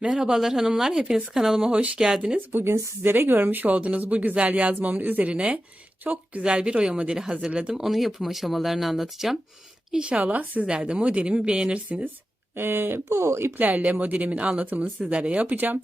Merhabalar hanımlar, hepiniz kanalıma hoş geldiniz. Bugün sizlere görmüş olduğunuz bu güzel yazmamın üzerine çok güzel bir oya modeli hazırladım. Onun yapım aşamalarını anlatacağım. İnşallah sizler de modelimi beğenirsiniz. Ee, bu iplerle modelimin anlatımını sizlere yapacağım.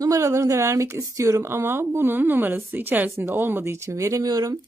Numaralarını da vermek istiyorum ama bunun numarası içerisinde olmadığı için veremiyorum.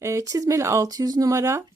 Ee, çizmeli 600 numara,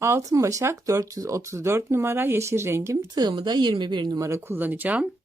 altın başak 434 numara, yeşil rengim, tığımı da 21 numara kullanacağım.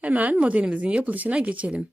Hemen modelimizin yapılışına geçelim.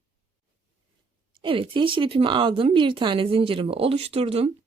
Evet yeşil ipimi aldım. Bir tane zincirimi oluşturdum.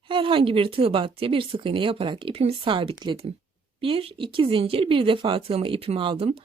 Herhangi bir tığ battıya bir sık iğne yaparak ipimi sabitledim. Bir, iki zincir bir defa tığıma ipimi aldım.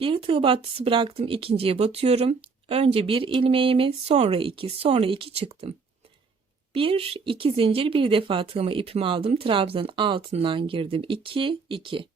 Bir tığ battısı bıraktım. ikinciye batıyorum. Önce bir ilmeğimi sonra iki sonra iki çıktım. Bir, iki zincir bir defa tığıma ipimi aldım. Trabzanın altından girdim. 2, 2.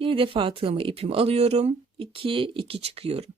Bir defa tığıma ipimi alıyorum. 2, 2 çıkıyorum.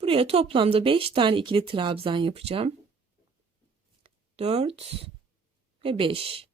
Buraya toplamda 5 tane ikili trabzan yapacağım. 4 ve 5.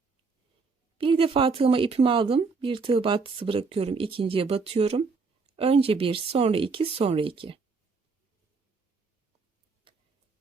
Bir defa tığıma ipimi aldım. Bir tığ battısı bırakıyorum. ikinciye batıyorum. Önce 1, sonra 2, sonra 2.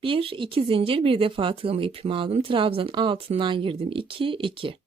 1, 2 zincir bir defa tığıma ipimi aldım. Trabzan altından girdim. 2, 2.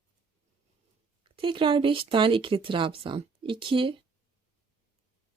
Tekrar 5 tane ikili trabzan. 2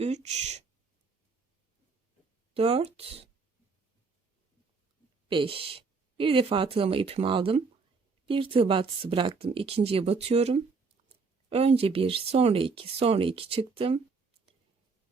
3 4 5 bir defa tığıma ipimi aldım. Bir tığ battısı bıraktım. ikinciye batıyorum. Önce bir, sonra iki, sonra iki çıktım.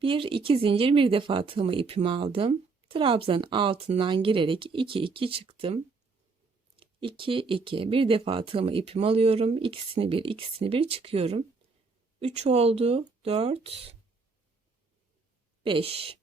Bir, iki zincir bir defa tığıma ipimi aldım. Trabzan altından girerek 2 2 çıktım. 2 2 bir defa tığıma ipimi alıyorum. İkisini bir, ikisini bir çıkıyorum. 3 oldu. 4 5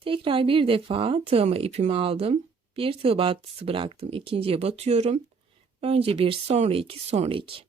Tekrar bir defa tığıma ipimi aldım. Bir tığ battısı bıraktım. ikinciye batıyorum. Önce bir, sonra iki, sonra iki.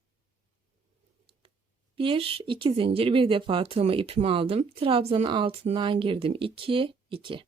Bir, iki zincir bir defa tığıma ipimi aldım. Trabzanın altından girdim. 2 2.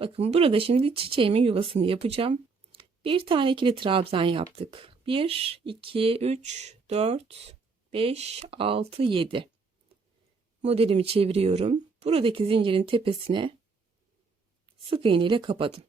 Bakın burada şimdi çiçeğimin yuvasını yapacağım. Bir tane ikili trabzan yaptık. 1 2 3 4 5 6 7 modelimi çeviriyorum. Buradaki zincirin tepesine sık iğne ile kapadım.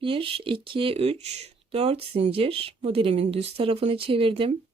1 2 3 4 zincir modelimin düz tarafını çevirdim.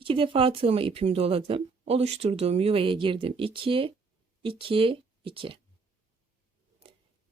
2 defa tığıma ipimi doladım. Oluşturduğum yuvaya girdim. 2 2 2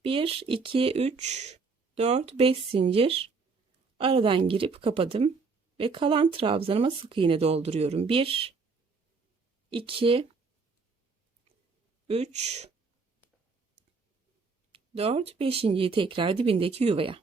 1 2 3 4 5 zincir aradan girip kapadım ve kalan trabzanıma sık iğne dolduruyorum. 1 2 3 4 5.yi tekrar dibindeki yuvaya.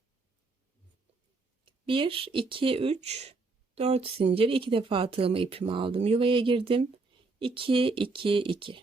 1 2 3 4 zincir 2 defa tığımı ipimi aldım yuvaya girdim. 2 2 2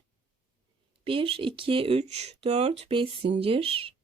1 2 3 4 5 zincir.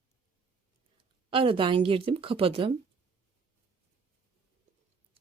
Aradan girdim kapadım.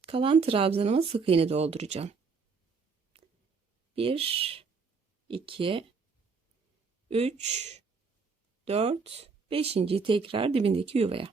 Kalan trabzanıma sık iğne dolduracağım 1 2 3 4 5. tekrar dibindeki yuvaya.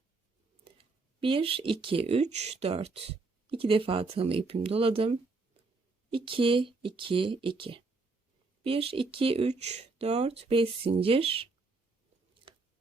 1 2 3 4 2 defa tığımı ipim doladım. 2 2 2 1 2 3 4 5 zincir.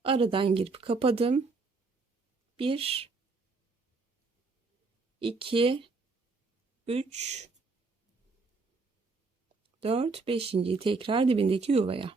Aradan girip kapadım. 1 2 3 4 5. tekrar dibindeki yuvaya.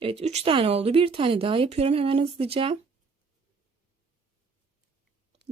Evet 3 tane oldu. Bir tane daha yapıyorum hemen hızlıca.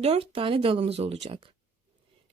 4 tane dalımız olacak.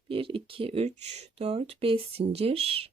1 2 3 4 5 zincir.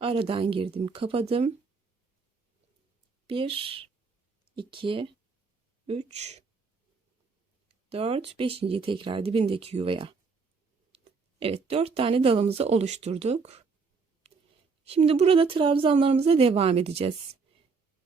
Aradan girdim, kapadım. 1 2 3 4 5. tekrar dibindeki yuvaya. Evet 4 tane dalımızı oluşturduk. Şimdi burada trabzanlarımıza devam edeceğiz.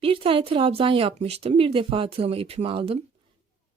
Bir tane trabzan yapmıştım. Bir defa tığıma ipimi aldım.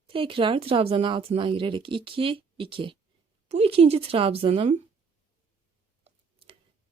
Tekrar trabzan altından girerek 2 2. Bu ikinci trabzanım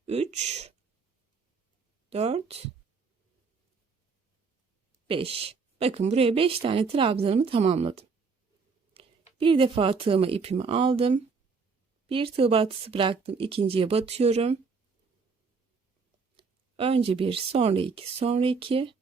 3 4 5. Bakın buraya 5 tane trabzanımı tamamladım. Bir defa tığıma ipimi aldım. Bir tığ batısı bıraktım. ikinciye batıyorum. Önce bir, sonra iki, sonra iki.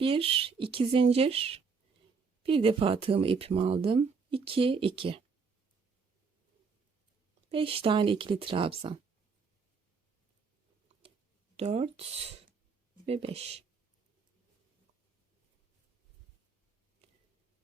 Bir, iki zincir. Bir defa tığımı ipimi aldım. 2, 2. 5 tane ikili trabzan. 4 ve 5.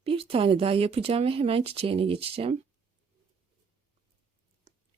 Bir tane daha yapacağım ve hemen çiçeğine geçeceğim.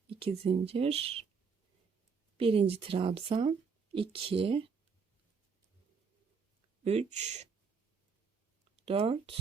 2 zincir. Birinci trabzan. 2 3 4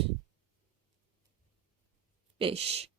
5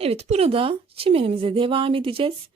Evet burada çimenimize devam edeceğiz.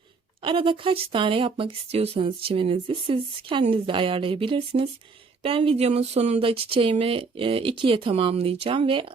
Arada kaç tane yapmak istiyorsanız çimeninizi siz kendiniz de ayarlayabilirsiniz. Ben videomun sonunda çiçeğimi e, ikiye tamamlayacağım ve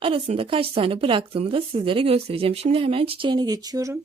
arasında kaç tane bıraktığımı da sizlere göstereceğim. Şimdi hemen çiçeğine geçiyorum.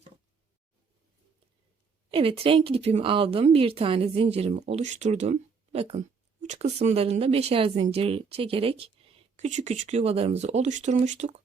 Evet renk ipimi aldım. Bir tane zincirimi oluşturdum. Bakın uç kısımlarında beşer zincir çekerek küçük küçük yuvalarımızı oluşturmuştuk.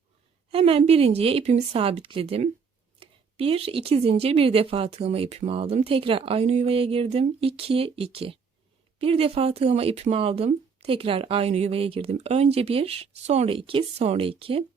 Hemen birinciye ipimi sabitledim. Bir iki zincir bir defa tığıma ipimi aldım. Tekrar aynı yuvaya girdim. 2 2. Bir defa tığıma ipimi aldım. Tekrar aynı yuvaya girdim. Önce bir, sonra iki, sonra iki.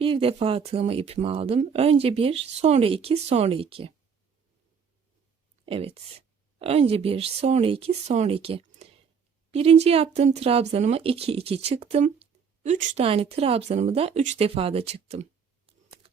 Bir defa tığıma ipimi aldım. Önce bir, sonra iki, sonra iki. Evet. Önce bir, sonra iki, sonra iki. Birinci yaptığım trabzanıma 2 2 çıktım. 3 tane trabzanımı da 3 defada çıktım.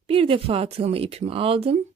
Bir defa tığımı ipimi aldım.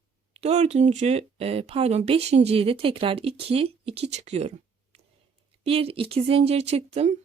Dördüncü e, pardon beşinciyi de tekrar 2 2 çıkıyorum. Bir iki zincir çıktım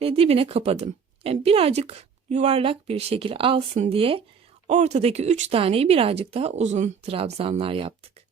ve dibine kapadım. Yani birazcık yuvarlak bir şekil alsın diye ortadaki 3 taneyi birazcık daha uzun trabzanlar yaptık.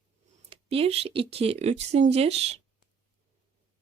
1 2 3 zincir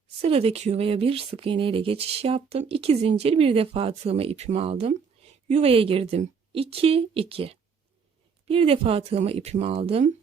Sıradaki yuvaya bir sık iğne ile geçiş yaptım. 2 zincir bir defa tığıma ipimi aldım. Yuvaya girdim. 2 2. Bir defa tığıma ipimi aldım.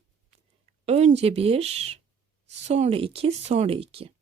Önce bir, sonra iki, sonra iki.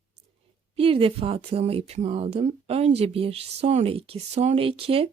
Bir defa tığıma ipimi aldım. Önce bir, sonra iki, sonra iki.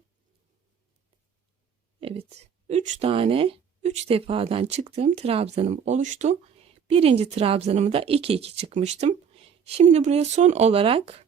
Evet. Üç tane, üç defadan çıktığım trabzanım oluştu. Birinci trabzanımı da iki iki çıkmıştım. Şimdi buraya son olarak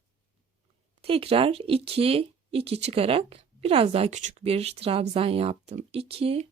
tekrar 2 2 çıkarak biraz daha küçük bir trabzan yaptım. 2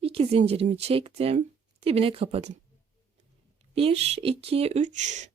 2 zincirimi çektim. Dibine kapadım. 1 2 3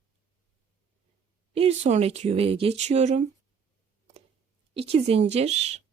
bir sonraki yuvaya geçiyorum. 2 zincir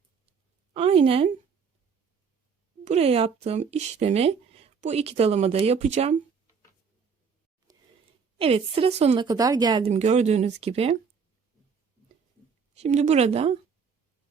aynen buraya yaptığım işlemi bu iki dalımada yapacağım. Evet sıra sonuna kadar geldim gördüğünüz gibi. Şimdi burada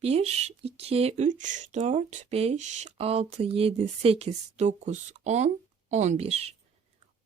1, 2, 3, 4, 5, 6, 7, 8, 9, 10, 11.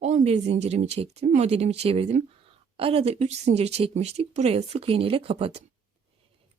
11 zincirimi çektim. Modelimi çevirdim. Arada 3 zincir çekmiştik. Buraya sık iğne ile kapadım.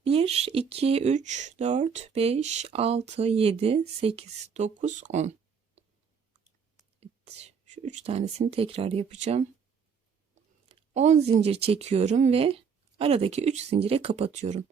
1, 2, 3, 4, 5, 6, 7, 8, 9, 10. Evet, şu 3 tanesini tekrar yapacağım. 10 zincir çekiyorum ve aradaki 3 zincire kapatıyorum.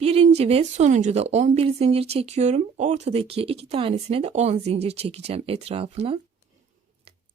Birinci ve sonuncu da 11 zincir çekiyorum. Ortadaki iki tanesine de 10 zincir çekeceğim etrafına.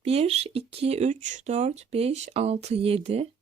1, 2, 3, 4, 5, 6, 7,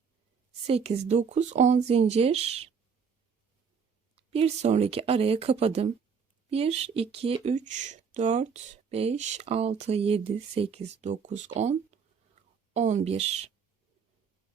8, 9, 10 zincir. Bir sonraki araya kapadım. 1, 2, 3, 4, 5, 6, 7, 8, 9, 10, 11.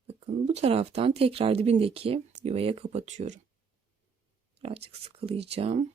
Bakın bu taraftan tekrar dibindeki yuvaya kapatıyorum. Birazcık sıkılayacağım.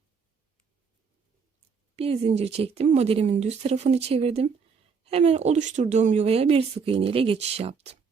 Bir zincir çektim. Modelimin düz tarafını çevirdim. Hemen oluşturduğum yuvaya bir sık iğne ile geçiş yaptım.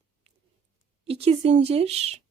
İki zincir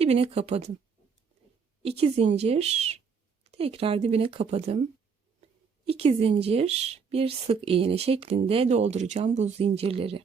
dibine kapadım. İki zincir tekrar dibine kapadım. İki zincir bir sık iğne şeklinde dolduracağım bu zincirleri.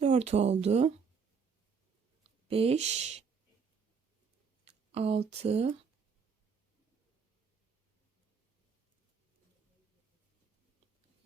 4 oldu. 5 6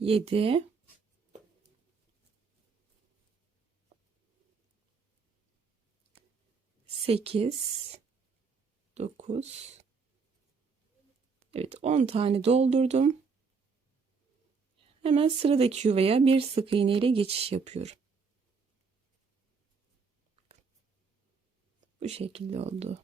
7 8 9 Evet 10 tane doldurdum. Hemen sıradaki yuvaya bir sık iğne ile geçiş yapıyorum. Bu şekilde oldu.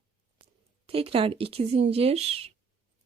Tekrar iki zincir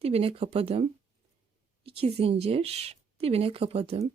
dibine kapadım. 2 zincir dibine kapadım.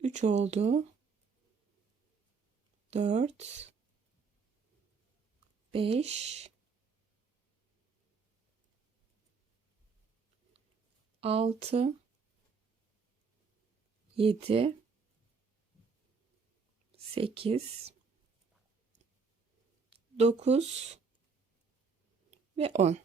3 oldu. 4 5 6 7 8 9 ve 10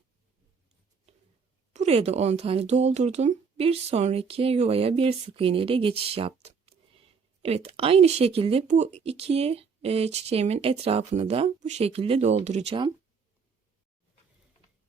Buraya da 10 tane doldurdum. Bir sonraki yuvaya bir sık iğne ile geçiş yaptım. Evet aynı şekilde bu iki e, çiçeğimin etrafını da bu şekilde dolduracağım.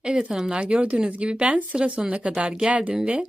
Evet hanımlar gördüğünüz gibi ben sıra sonuna kadar geldim ve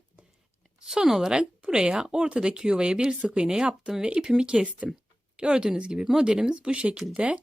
son olarak buraya ortadaki yuvaya bir sık iğne yaptım ve ipimi kestim. Gördüğünüz gibi modelimiz bu şekilde.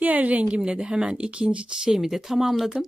Diğer rengimle de hemen ikinci çiçeğimi de tamamladım.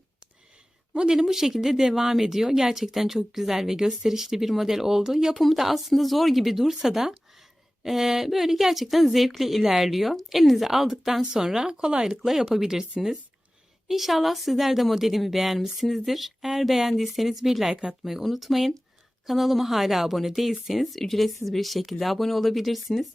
Modelim bu şekilde devam ediyor. Gerçekten çok güzel ve gösterişli bir model oldu. Yapımı da aslında zor gibi dursa da e, böyle gerçekten zevkli ilerliyor. Elinize aldıktan sonra kolaylıkla yapabilirsiniz. İnşallah sizler de modelimi beğenmişsinizdir. Eğer beğendiyseniz bir like atmayı unutmayın. Kanalıma hala abone değilseniz ücretsiz bir şekilde abone olabilirsiniz.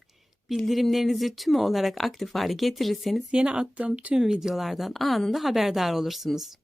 Bildirimlerinizi tüm olarak aktif hale getirirseniz yeni attığım tüm videolardan anında haberdar olursunuz.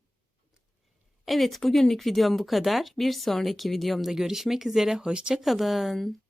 Evet bugünlük videom bu kadar. Bir sonraki videomda görüşmek üzere. Hoşçakalın.